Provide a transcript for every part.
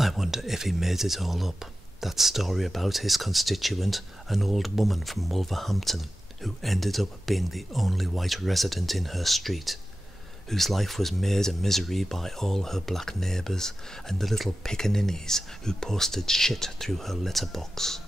I wonder if he made it all up. That story about his constituent, an old woman from Wolverhampton, who ended up being the only white resident in her street, whose life was made a misery by all her black neighbours and the little pickaninnies who posted shit through her letterbox.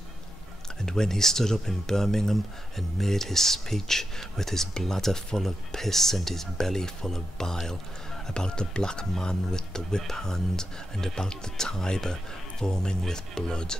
And when he stood up in Birmingham and made his speech with his bladder full of piss and his belly full of bile about the black man with the whip hand and about the Tiber foaming with blood,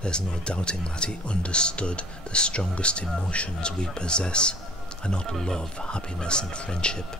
there's no doubting that he understood the strongest emotions we possess are not love, happiness, and friendship,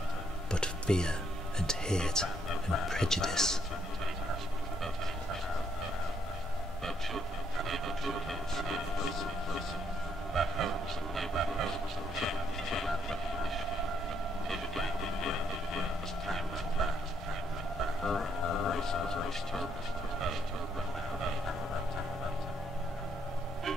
but fear and hate and prejudice.